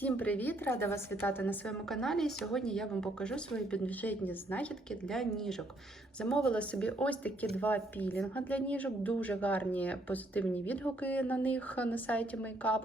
Всім привіт! Рада вас вітати на своєму каналі. Сьогодні я вам покажу свої бюджетні знахідки для ніжок. Замовила собі ось такі два пілінга для ніжок, дуже гарні позитивні відгуки на них на сайті Makeup,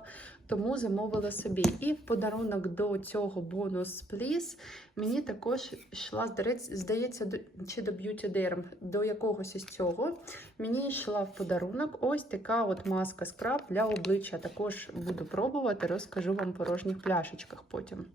тому замовила собі. І в подарунок до цього бонус пліс мені також йшла, здається, чи до Beauty Derm, до якогось із цього. Мені йшла в подарунок ось така от маска скраб для обличчя. Також буду пробувати, розкажу вам порожніх пляшечках потім.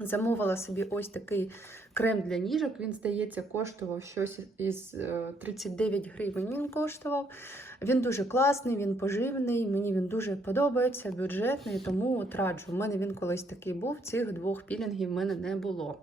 Замовила собі ось такий крем для ніжок. Він, здається, коштував щось із е, 39 гривень. Він коштував. Він дуже класний, він поживний. Мені він дуже подобається, бюджетний, тому от раджу. У мене він колись такий був. Цих двох пілінгів в мене не було.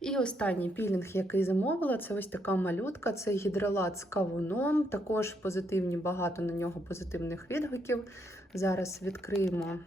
І останній пілінг, який замовила, це ось така малютка. Це гідролат з кавуном. Також позитивні, багато на нього позитивних відгуків. Зараз відкриємо.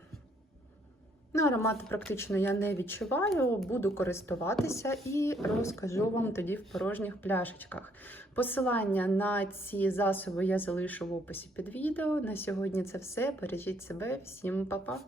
Ну, аромат практично я не відчуваю, буду користуватися і розкажу вам тоді в порожніх пляшечках. Посилання на ці засоби я залишу в описі під відео. На сьогодні це все. Бережіть себе, всім па-па!